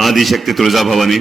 आदिशक्ती तुळजाभवानी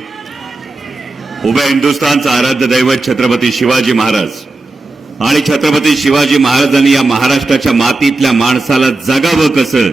उभ्या हिंदुस्थानचा आराध्य दैवत छत्रपती शिवाजी महाराज आणि छत्रपती शिवाजी महाराजांनी या महाराष्ट्राच्या मातीतल्या माणसाला जगावं कसं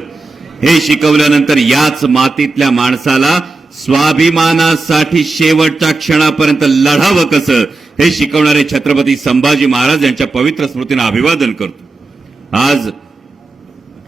हे शिकवल्यानंतर याच मातीतल्या माणसाला स्वाभिमानासाठी शेवटच्या क्षणापर्यंत लढावं कसं हे शिकवणारे छत्रपती संभाजी महाराज यांच्या पवित्र स्मृतींना अभिवादन करतो. आज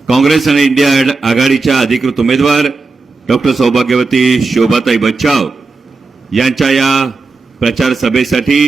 काँग्रेस आणि इंडिया आघाडीच्या अधिकृत उमेदवार डॉक्टर सौभाग्यवती शोभाताई बच्चाव यांच्या या प्रचार सभेसाठी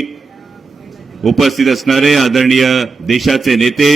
उपस्थित असणारे आदरणीय देशाचे नेते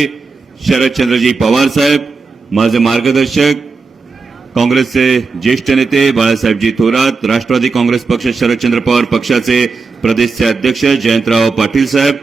शरदचंद्रजी पवार साहेब माझे मार्गदर्शक काँग्रेसचे ज्येष्ठ नेते बाळासाहेबजी थोरात राष्ट्रवादी काँग्रेस पक्ष शरदचंद्र पवार पक्षाचे प्रदेशचे अध्यक्ष जयंतराव पाटील साहेब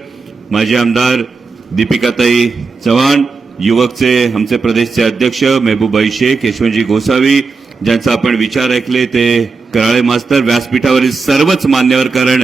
माजी आमदार दीपिकाताई चव्हाण युवकचे आमचे प्रदेशचे अध्यक्ष मेहबूबाई शेख यशवंतजी गोसावी ज्यांचा आपण विचार ऐकले ते कराळे मास्तर व्यासपीठावरील सर्वच मान्यवर कारण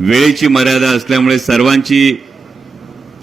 वेळेची मर्यादा असल्यामुळे सर्वांची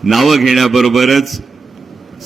नावं घेण्याबरोबरच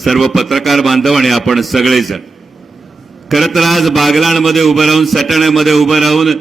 सर्व पत्रकार बांधव आणि आपण सगळेजण. खरं तर आज बागलाणमध्ये उभं राहून सटाण्यामध्ये उभं राहून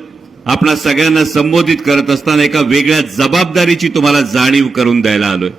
आपणा सगळ्यांना संबोधित करत असताना एका वेगळ्या जबाबदारीची तुम्हाला जाणीव करून द्यायला आलोय.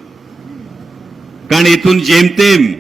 कारण इथून जेमतेम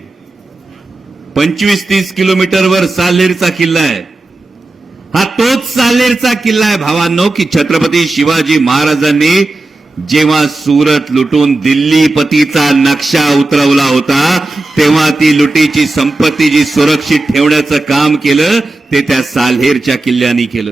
पंचवीस तीस किलोमीटरवर साल्हेरचा किल्ला आहे. हा तोच साल्हेरचा किल्ला आहे भावांनो की छत्रपती शिवाजी महाराजांनी जेव्हा सुरत लुटून दिल्ली पतीचा नक्षा उतरवला होता तेव्हा ती लुटीची संपत्ती जी सुरक्षित ठेवण्याचं काम केलं ते त्या साल्हेरच्या किल्ल्याने केलं.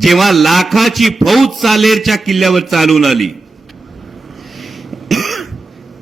जेव्हा लाखाची फौज सालेरच्या किल्ल्यावर चालून आली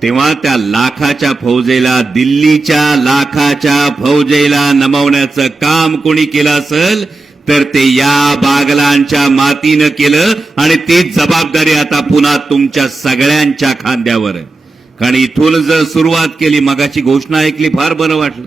तेव्हा त्या लाखाच्या फौजेला दिल्लीच्या लाखाच्या फौजेला नमवण्याचं काम कोणी केलं असेल तर ते या बागलांच्या मातीनं केलं आणि तीच जबाबदारी आता पुन्हा तुमच्या सगळ्यांच्या खांद्यावर कारण इथून जर सुरुवात केली मगाची घोषणा ऐकली फार बरं वाटलं.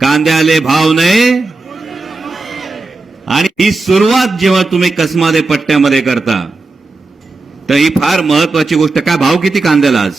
कांद्याले भाव नाही. आणि ही सुरुवात जेव्हा तुम्ही कसमादे पट्ट्यामध्ये करता तर ही फार महत्वाची गोष्ट. काय भाव किती कांद्याला आज?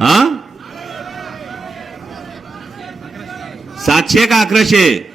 हा? सातशे का अकराशे?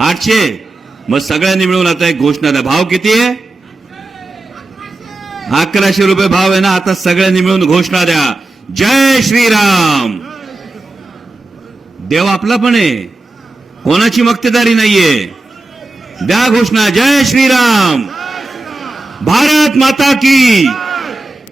आठशे. मग सगळ्यांनी मिळून आता एक घोषणा द्या. भाव किती आहे? अकराशे रुपये भाव आहे ना आता सगळ्यांनी मिळून घोषणा द्या. जय श्रीराम. देव आपला पण आहे. कोणाची मक्तेदारी नाहीये. द्या घोषणा. जय श्रीराम. भारत माता की.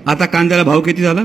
आता कांद्याला भाव किती झाला?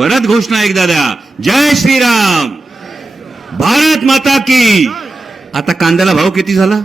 परत घोषणा एकदा द्या. जय श्रीराम. भारत माता की. आता कांद्याला भाव किती झाला?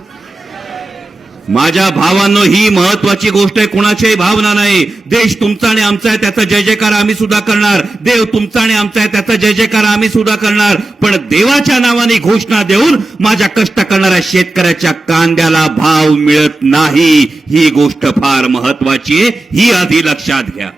माझ्या भावांनो ही महत्वाची गोष्ट आहे. कोणाचीही भावना नाही. देश तुमचा आणि आमचा आहे त्याचा जय जयकार आम्ही सुद्धा करणार. देव तुमचा आणि आमचा आहे त्याचा जय जयकार आम्ही सुद्धा करणार. पण देवाच्या नावाने घोषणा देऊन माझ्या कष्ट करणाऱ्या शेतकऱ्याच्या कांद्याला भाव मिळत नाही. ही गोष्ट फार महत्वाची आहे. ही आधी लक्षात घ्या.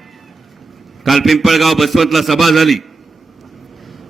काल पिंपळगाव बसवंतला सभा झाली.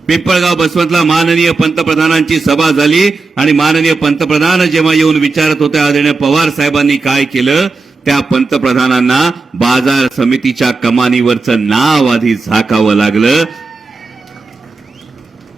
पिंपळगाव बसवंतला माननीय पंतप्रधानांची सभा झाली आणि माननीय पंतप्रधान जेव्हा येऊन विचारत होते आदरणीय पवार साहेबांनी काय केलं? त्या पंतप्रधानांना बाजार समितीच्या कमानीवरचं नाव आधी झाकावं लागलं.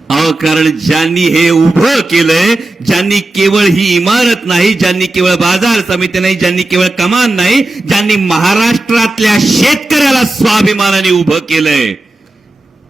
अहो कारण ज्यांनी हे उभं केलंय ज्यांनी केवळ ही इमारत नाही ज्यांनी केवळ बाजार समिती नाही ज्यांनी केवळ कमान नाही ज्यांनी महाराष्ट्रातल्या शेतकऱ्याला स्वाभिमानाने उभं केलंय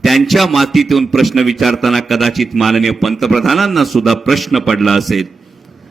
त्यांच्या मातीतून प्रश्न विचारताना कदाचित माननीय पंतप्रधानांना सुद्धा प्रश्न पडला असेल.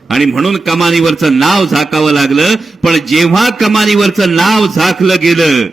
आणि म्हणून कमानीवरचं नाव झाकावं लागलं पण जेव्हा कमानीवरचं नाव झाकलं गेलं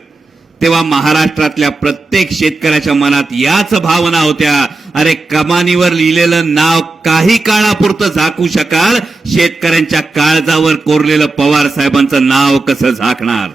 तेव्हा महाराष्ट्रातल्या प्रत्येक शेतकऱ्याच्या मनात याच भावना होत्या. अरे कमानीवर लिहिलेलं नाव काही काळापुरतं झाकू शकाल. शेतकऱ्यांच्या काळजावर कोरलेलं पवार साहेबांचं नाव कसं झाकणार?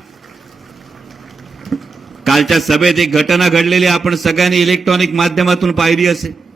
कालच्या सभेत एक घटना घडलेली आपण सगळ्यांनी इलेक्ट्रॉनिक माध्यमातून पाहिली असेल.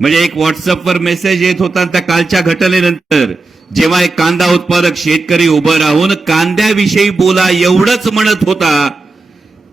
म्हणजे एक व्हॉट्सअपवर मेसेज येत होता त्या कालच्या घटनेनंतर. जेव्हा एक कांदा उत्पादक शेतकरी उभं राहून कांद्याविषयी बोला एवढंच म्हणत होता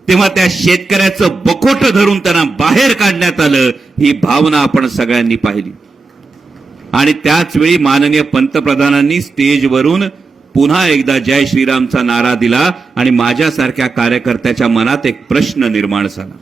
तेव्हा त्या शेतकऱ्याचं बकोट धरून त्यांना बाहेर काढण्यात आलं ही भावना आपण सगळ्यांनी पाहिली. आणि त्याच वेळी माननीय पंतप्रधानांनी स्टेजवरून पुन्हा एकदा जय श्रीरामचा नारा दिला आणि माझ्यासारख्या कार्यकर्त्याच्या मनात एक प्रश्न निर्माण झाला.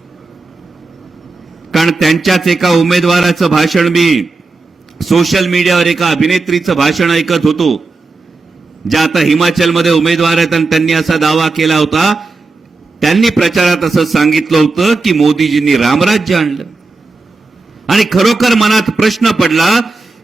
कारण त्यांच्याच एका उमेदवाराचं भाषण मी सोशल मीडियावर एका अभिनेत्रीचं भाषण ऐकत होतो. ज्या आता हिमाचलमध्ये उमेदवार आहेत आणि त्यांनी असा दावा केला होता. त्यांनी प्रचारात असं सांगितलं होतं की मोदीजींनी रामराज्य आणलं. आणि खरोखर मनात प्रश्न पडला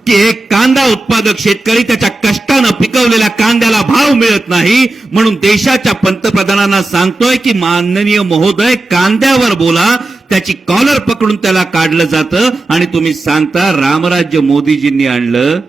की एक कांदा उत्पादक शेतकरी त्याच्या कष्टानं पिकवलेल्या कांद्याला भाव मिळत नाही म्हणून देशाच्या पंतप्रधानांना सांगतोय की माननीय महोदय कांद्यावर बोला त्याची कॉलर पकडून त्याला काढलं जातं. आणि तुम्ही सांगता रामराज्य मोदीजींनी आणलं.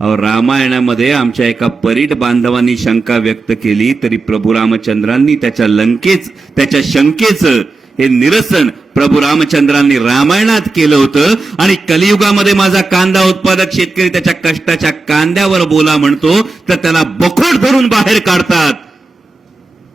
अहो रामायणामध्ये आमच्या एका परीट बांधवांनी शंका व्यक्त केली तरी प्रभू रामचंद्रांनी त्याच्या लंकेच त्याच्या शंकेचं हे निरसन प्रभू रामचंद्रांनी रामायणात केलं होतं. आणि कलियुगामध्ये माझा कांदा उत्पादक शेतकरी त्याच्या कष्टाच्या कांद्यावर बोला म्हणतो तर त्याला बखोट धरून बाहेर काढतात.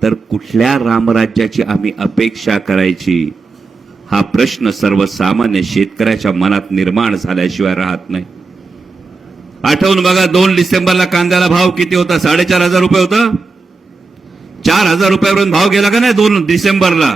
तर कुठल्या रामराज्याची आम्ही अपेक्षा करायची? हा प्रश्न सर्वसामान्य शेतकऱ्याच्या मनात निर्माण झाल्याशिवाय राहत नाही. आठवून बघा दोन डिसेंबरला कांद्याला भाव किती होता? साडेचार हजार रुपये होता. चार हजार रुपयावरून भाव गेला का नाही दोन डिसेंबरला?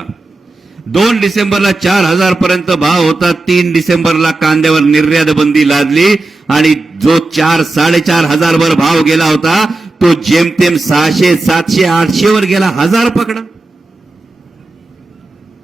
दोन डिसेंबरला चार हजार पर्यंत भाव होता. तीन डिसेंबरला कांद्यावर निर्यात बंदी लादली आणि जो चार साडेचार हजार वर भाव गेला होता तो जेमतेम सहाशे सातशे आठशे वर गेला. हजार पकडा.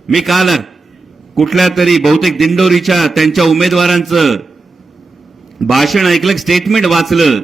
मी काल कुठल्या तरी बहुतेक दिंडोरीच्या त्यांच्या उमेदवारांचं भाषण ऐकलं स्टेटमेंट वाचलं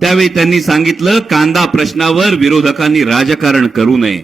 त्यावेळी त्यांनी सांगितलं कांदा प्रश्नावर विरोधकांनी राजकारण करू नये.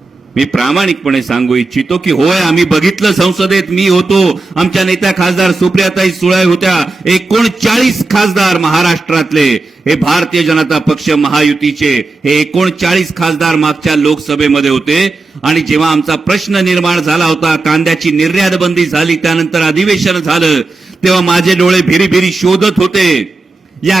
मी प्रामाणिकपणे सांगू इच्छितो की होय आम्ही बघितलं संसदेत मी होतो. आमच्या नेत्या खासदार सुप्रियाताई सुळाय होत्या. एकोणचाळीस खासदार महाराष्ट्रातले. हे भारतीय जनता पक्ष महायुतीचे. हे एकोणचाळीस खासदार मागच्या लोकसभेमध्ये होते. आणि जेव्हा आमचा प्रश्न निर्माण झाला होता कांद्याची निर्यात बंदी झाली त्यानंतर अधिवेशन झालं तेव्हा माझे डोळे भिरी भिरी शोधत होते. या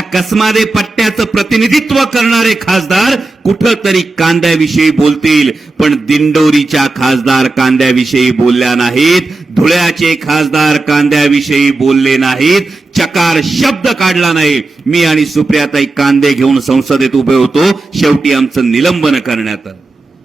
कसमारे पट्ट्याचं प्रतिनिधित्व करणारे खासदार कुठंतरी कांद्याविषयी बोलतील. पण दिंडोरीच्या खासदार कांद्याविषयी बोलल्या नाहीत. धुळ्याचे खासदार कांद्याविषयी बोलले नाहीत. चकार शब्द काढला नाही. मी आणि सुप्रियाताई कांदे घेऊन संसदेत उभे होतो. शेवटी आमचं निलंबन करण्यात आलं.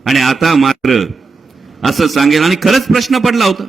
आणि आता मात्र असं सांगेल. आणि खरंच प्रश्न पडला होता.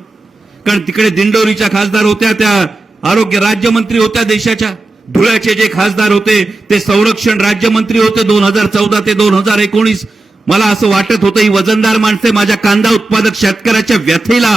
कारण तिकडे दिंडोरीच्या खासदार होत्या त्या आरोग्य राज्यमंत्री होत्या देशाच्या. धुळ्याचे जे खासदार होते ते संरक्षण राज्यमंत्री होते दोन हजार चौदा ते दोन हजार एकोणीस. मला असं वाटत होतं ही वजनदार माणसे माझ्या कांदा उत्पादक शेतकऱ्याच्या व्यथेला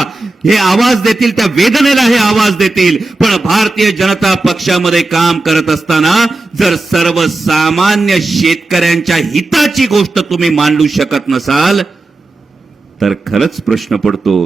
हे आवाज देतील त्या वेदनेला हे आवाज देतील. पण भारतीय जनता पक्षामध्ये काम करत असताना जर सर्वसामान्य शेतकऱ्यांच्या हिताची गोष्ट तुम्ही मांडू शकत नसाल तर खरंच प्रश्न पडतो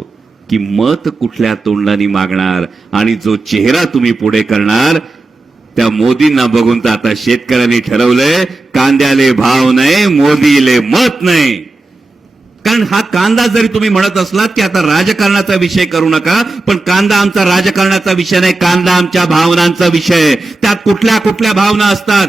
की मत कुठल्या तोंडाने मागणार आणि जो चेहरा तुम्ही पुढे करणार त्या मोदींना बघून तर आता शेतकऱ्यांनी ठरवलंय कांद्याले भाव नाही मोदीले मत नाही कारण हा कांदा जरी तुम्ही म्हणत असलात की आता राजकारणाचा विषय करू नका पण कांदा आमचा राजकारणाचा विषय नाही कांदा आमच्या भावनांचा विषय आहे. त्यात कुठल्या कुठल्या भावना असतात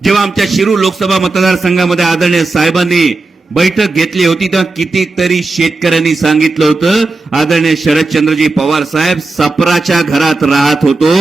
जेव्हा आमच्या शिरू लोकसभा मतदारसंघामध्ये आदरणीय साहेबांनी बैठक घेतली होती तेव्हा कितीतरी शेतकऱ्यांनी सांगितलं होतं आदरणीय शरदचंद्रजी पवार साहेब सपराच्या घरात राहत होतो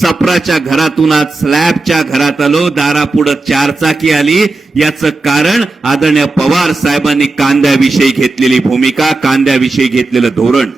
सपराच्या घरातून आज स्लॅबच्या घरात आलो. दारापुढं चारचाकी आली. याचं कारण आदरणीय पवार साहेबांनी कांद्याविषयी घेतलेली भूमिका कांद्याविषयी घेतलेलं धोरण.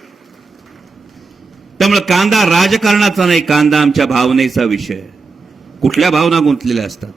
त्यामुळे कांदा राजकारणाचा नाही कांदा आमच्या भावनेचा विषय. कुठल्या भावना गुंतलेल्या असतात?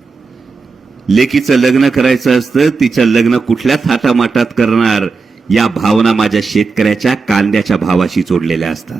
लेकीचं लग्न करायचं असतं तिचं लग्न कुठल्या थाटामाटात करणार या भावना माझ्या शेतकऱ्याच्या कांद्याच्या भावाशी जोडलेल्या असतात.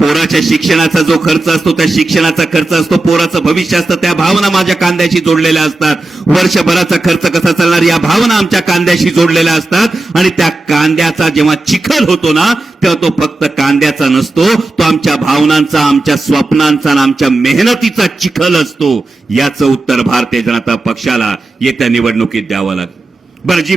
पोराच्या शिक्षणाचा जो खर्च असतो त्या शिक्षणाचा खर्च असतो. पोराचं भविष्य असतं त्या भावना माझ्या कांद्याशी जोडलेल्या असतात. वर्षभराचा खर्च कसा चालणार या भावना आमच्या कांद्याशी जोडलेल्या असतात. आणि त्या कांद्याचा जेव्हा चिखल होतो ना तेव्हा तो फक्त कांद्याचा नसतो. तो आमच्या भावनांचा आमच्या स्वप्नांचा आणि आमच्या मेहनतीचा चिखल असतो. याचं उत्तर भारतीय जनता पक्षाला येत्या निवडणुकीत द्यावं लागेल. बरं जी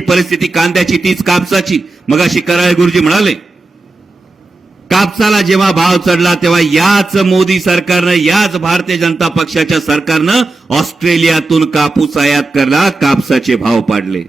परिस्थिती कांद्याची तीच कापसाची. मगाशी कराळे गुरुजी म्हणाले कापसाला जेव्हा भाव चढला तेव्हा याच मोदी सरकारनं याच भारतीय जनता पक्षाच्या सरकारनं ऑस्ट्रेलियातून कापूस आयात करला कापसाचे भाव पाडले.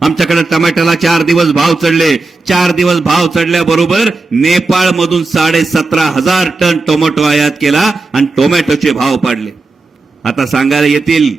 आमच्याकडे टमाट्याला चार दिवस भाव चढले. चार दिवस भाव चढल्याबरोबर नेपाळमधून साडे सतरा हजार टन टोमॅटो आयात केला आणि टोमॅटोचे भाव पाडले. आता सांगायला येतील.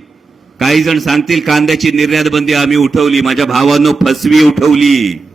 काही जण सांगतील कांद्याची निर्यात बंदी आम्ही उठवली माझ्या भावानं फसवी उठवली.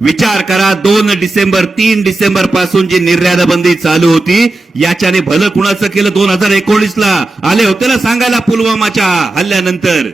विचार करा दोन डिसेंबर तीन डिसेंबरपासून जी निर्यातबंदी चालू होती याच्याने भलं कुणाचं केलं दोन हजार एकोणीस ला आले होते ना सांगायला पुलवामाच्या हल्ल्यानंतर?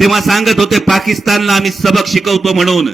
तेव्हा सांगत होते पाकिस्तानला आम्ही सबक शिकवतो म्हणून.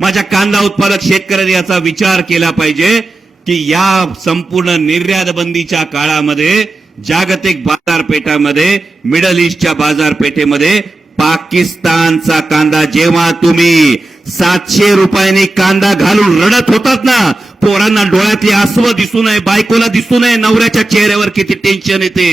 माझ्या कांदा उत्पादक शेतकऱ्यांनी याचा विचार केला पाहिजे की या संपूर्ण निर्यातबंदीच्या काळामध्ये जागतिक बाजारपेठामध्ये मिडल ईस्टच्या बाजारपेठेमध्ये पाकिस्तानचा कांदा जेव्हा तुम्ही सातशे रुपयाने कांदा घालून रडत होतात ना. पोरांना डोळ्यातली आसव दिसू नये बायकोला दिसू नये नवऱ्याच्या चेहऱ्यावर किती टेन्शन येते.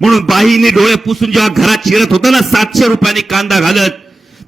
म्हणून बाईने डोळे पुसून जेव्हा घरात शिरत होता ना सातशे रुपयाने कांदा घालत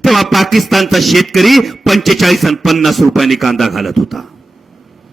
तेव्हा पाकिस्तानचा शेतकरी पंचेचाळीस आणि पन्नास रुपयांनी कांदा घालत होता.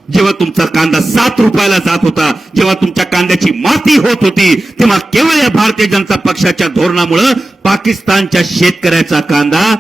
जेव्हा तुमचा कांदा सात रुपयाला जात होता जेव्हा तुमच्या कांद्याची माती होत होती तेव्हा केवळ या भारतीय जनता पक्षाच्या धोरणामुळं पाकिस्तानच्या शेतकऱ्याचा कांदा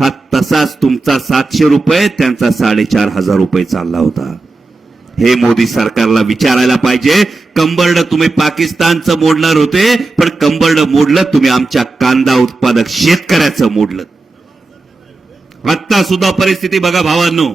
हा तसाच तुमचा सातशे रुपये त्यांचा साडेचार हजार रुपये चालला होता. हे मोदी सरकारला विचारायला पाहिजे. कंबरड तुम्ही पाकिस्तानचं मोडणार होते पण कंबरड मोडलं तुम्ही आमच्या कांदा उत्पादक शेतकऱ्याचं मोडलं. आत्ता सुद्धा परिस्थिती बघा भावांनो.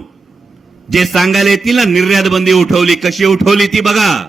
जे सांगायला येतील ना निर्यात बंदी उठवली कशी उठवली ती बघा.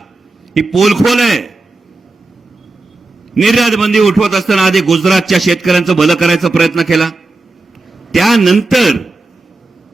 ही पोलखोल आहे. निर्यात बंदी उठवत असताना आधी गुजरातच्या शेतकऱ्यांचं भलं करायचा प्रयत्न केला. त्यानंतर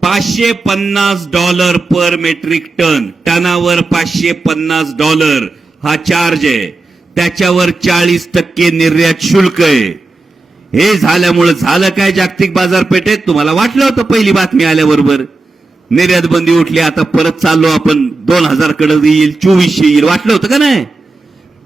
पाचशे पन्नास डॉलर पर मेट्रिक टन टनावर पाचशे पन्नास डॉलर हा चार्ज आहे. त्याच्यावर चाळीस टक्के निर्यात शुल्क आहे. हे झाल्यामुळे झालं काय जागतिक बाजारपेठेत? तुम्हाला वाटलं होतं पहिली बातमी आल्याबरोबर. निर्यात बंदी उठली आता परत चाललो आपण. दोन हजारकडे येईल चोवीसशे येईल. वाटलं होतं का नाही?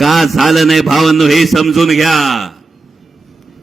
का झालं नाही भावांनो हे समजून घ्या.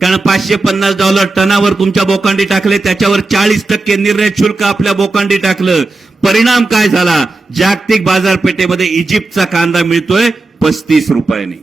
कारण पाचशे पन्नास डॉलर टनावर तुमच्या बोकांडी टाकले त्याच्यावर चाळीस टक्के निर्यात शुल्क आपल्या बोकांडी टाकलं. परिणाम काय झाला? जागतिक बाजारपेठेमध्ये इजिप्तचा कांदा मिळतोय पस्तीस रुपयांनी.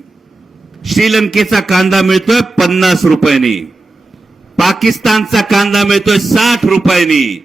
श्रीलंकेचा कांदा मिळतोय पन्नास रुपयांनी. पाकिस्तानचा कांदा मिळतोय साठ रुपयांनी.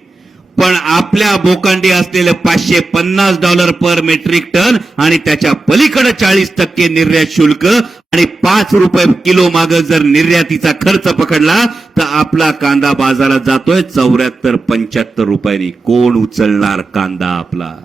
पण आपल्या बोकांडी असलेले पाचशे पन्नास डॉलर पर मेट्रिक टन आणि त्याच्या पलीकडे चाळीस टक्के निर्यात शुल्क आणि पाच रुपये किलो माग जर निर्यातीचा खर्च पकडला तर आपला कांदा बाजारात जातोय. चौऱ्याहत्तर पंच्याहत्तर रुपयांनी कोण उचलणार कांदा आपला?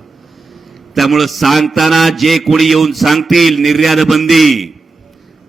त्यामुळं सांगताना जे कोणी येऊन सांगतील निर्यात बंदी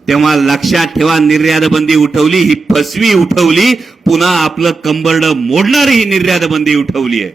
तेव्हा लक्षात ठेवा निर्यात बंदी उठवली ही फसवी उठवली पुन्हा आपलं कंबरड मोडणारी ही निर्यात बंदी उठवली आहे.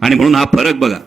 आणि म्हणून हा फरक बघा.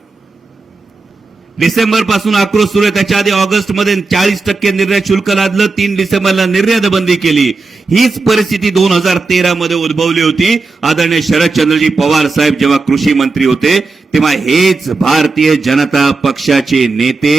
डिसेंबरपासून आक्रोश सुरू आहे. त्याच्या आधी ऑगस्टमध्ये चाळीस टक्के निर्यात शुल्क लादलं. तीन डिसेंबरला निर्यात बंदी केली. हीच परिस्थिती दोन हजार तेरा मध्ये उद्भवली होती. आदरणीय शरदचंद्रजी पवार साहेब जेव्हा कृषी मंत्री होते तेव्हा हेच भारतीय जनता पक्षाचे नेते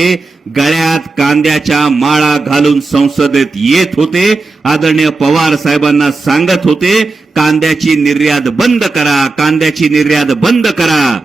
गळ्यात कांद्याच्या माळा घालून संसदेत येत होते. आदरणीय पवार साहेबांना सांगत होते कांद्याची निर्यात बंद करा कांद्याची निर्यात बंद करा.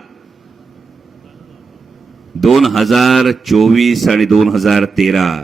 दोन हजार चोवीस आणि दोन हजार तेरा.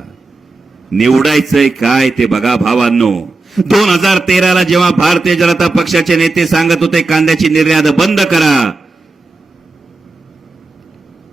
निवडायचंय काय ते बघा भावांनो. दोन हजार तेराला जेव्हा भारतीय जनता पक्षाचे नेते सांगत होते कांद्याची निर्यात बंद करा.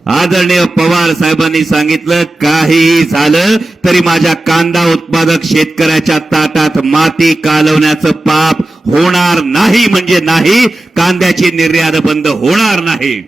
आदरणीय पवार साहेबांनी सांगितलं काहीही झालं तरी माझ्या कांदा उत्पादक शेतकऱ्याच्या ताटात माती कालवण्याचं पाप होणार नाही. म्हणजे नाही कांद्याची निर्यात बंद होणार नाही.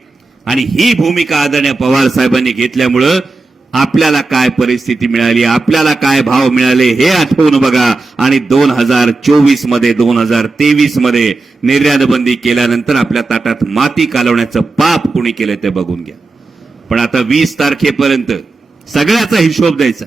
आणि ही भूमिका आदरणीय पवार साहेबांनी घेतल्यामुळं आपल्याला काय परिस्थिती मिळाली आपल्याला काय भाव मिळाले हे आठवून बघा. आणि दोन हजार चोवीसमध्ये दोन हजार तेवीसमध्ये निर्यात बंदी केल्यानंतर आपल्या ताटात माती कालवण्याचं पाप कुणी केलं ते बघून घ्या. पण आता वीस तारखेपर्यंत सगळ्याचा हिशोब द्यायचा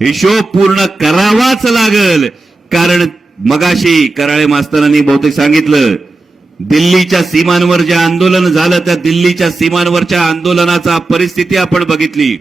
हिशोब पूर्ण करावाच लागल. कारण मगाशी कराळे मास्तरांनी बहुतेक सांगितलं दिल्लीच्या सीमांवर जे आंदोलन झालं त्या दिल्लीच्या सीमांवरच्या आंदोलनाचा परिस्थिती आपण बघितली.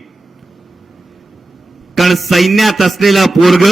कारण सैन्यात असलेला पोरग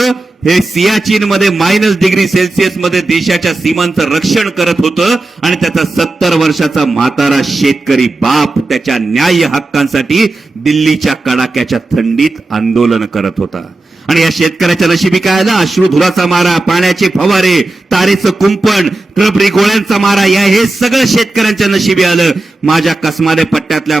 हे सियाचीन मध्ये मायनस डिग्री सेल्सिअसमध्ये देशाच्या सीमांचं रक्षण करत होतं आणि त्याचा सत्तर वर्षाचा म्हातारा शेतकरी बाप त्याच्या न्याय हक्कांसाठी दिल्लीच्या कडाक्याच्या थंडीत आंदोलन करत होता. आणि या शेतकऱ्याच्या नशिबी काय आला अश्रुधुराचा मारा पाण्याचे फवारे तारेचं कुंपण ट्रबरी गोळ्यांचा मारा या हे सगळं शेतकऱ्यांच्या नशिबी आलं. माझ्या कसमारे पट्ट्यातल्या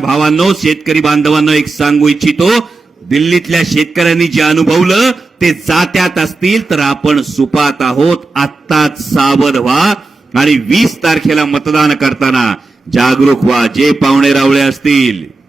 भावांनो शेतकरी बांधवांनो एक सांगू इच्छितो दिल्लीतल्या शेतकऱ्यांनी जे अनुभवलं ते जात्यात असतील तर आपण सुपात आहोत. आत्ताच सावध व्हा. आणि वीस तारखेला मतदान करताना जागरूक व्हा. जे पाहुणे रावळे असतील.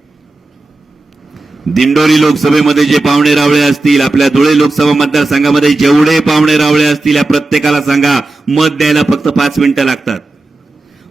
दिंडोरी लोकसभेमध्ये जे पाहुणे रावळे असतील आपल्या धुळे लोकसभा मतदारसंघामध्ये जेवढे पाहुणे रावळे असतील या प्रत्येकाला सांगा मत द्यायला फक्त पाच मिनिटं लागतात.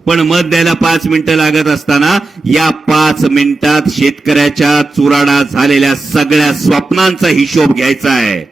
पण मत द्यायला पाच मिनिटं लागत असताना या पाच मिनिटात शेतकऱ्याच्या चुराडा झालेल्या सगळ्या स्वप्नांचा हिशोब घ्यायचा आहे.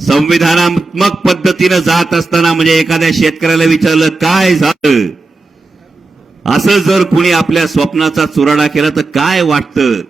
संविधानात्मक पद्धतीनं जात असताना म्हणजे एखाद्या शेतकऱ्याला विचारलं काय झालं? असं जर कुणी आपल्या स्वप्नाचा चुराडा केला तर काय वाटतं?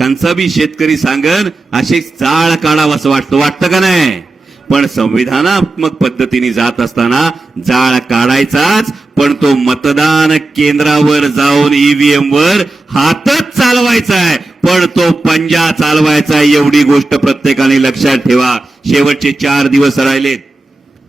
कंसाबी शेतकरी सांगन असे चाळ काढावं असं वाटतं. वाटतं का नाही? पण संविधानात्मक पद्धतीने जात असताना जाळ काढायचाच पण तो मतदान केंद्रावर जाऊन ईव्हीएम वर हातच चालवायचा आहे. पण तो पंजा चालवायचा आहे एवढी गोष्ट प्रत्येकाने लक्षात ठेवा. शेवटचे चार दिवस राहिलेत.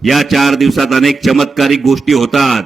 या चार दिवसात अनेक चमत्कारिक गोष्टी होतात.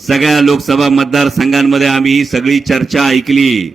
सगळ्या लोकसभा मतदारसंघांमध्ये आम्ही ही सगळी चर्चा ऐकली.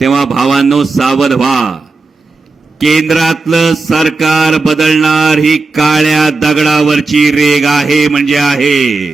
तेव्हा भावांनो सावध व्हा. केंद्रातलं सरकार बदलणार ही काळ्या दगडावरची रेग आहे म्हणजे आहे.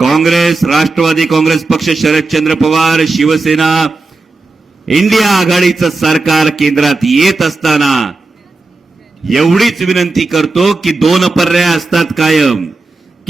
काँग्रेस राष्ट्रवादी काँग्रेस पक्ष शरदचंद्र पवार शिवसेना इंडिया आघाडीचं सरकार केंद्रात येत असताना एवढीच विनंती करतो की दोन पर्याय असतात कायम.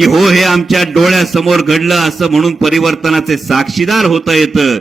की हो हे आमच्या डोळ्यासमोर घडलं असं म्हणून परिवर्तनाचे साक्षीदार होता येतं.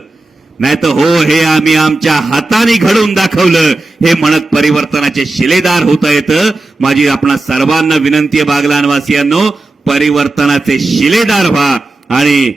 नाही तर हो हे आम्ही आमच्या हाताने घडवून दाखवलं. हे म्हणत परिवर्तनाचे शिलेदार होता येतं. माझी आपणा सर्वांना विनंती आहे बागलानवासियांनो परिवर्तनाचे शिलेदार व्हा. आणि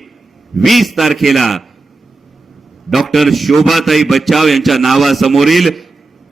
वीस तारखेला डॉक्टर शोभाताई बच्चाव यांच्या नावासमोरील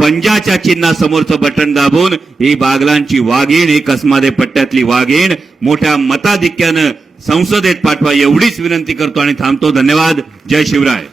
पंजाच्या चिन्हासमोरचं बटन दाबून ही बागलांची वाघीण ही कसमादे पट्ट्यातली वाघीण मोठ्या मताधिक्यानं संसदेत पाठवा एवढीच विनंती करतो आणि थांबतो. धन्यवाद. जय शिवराय.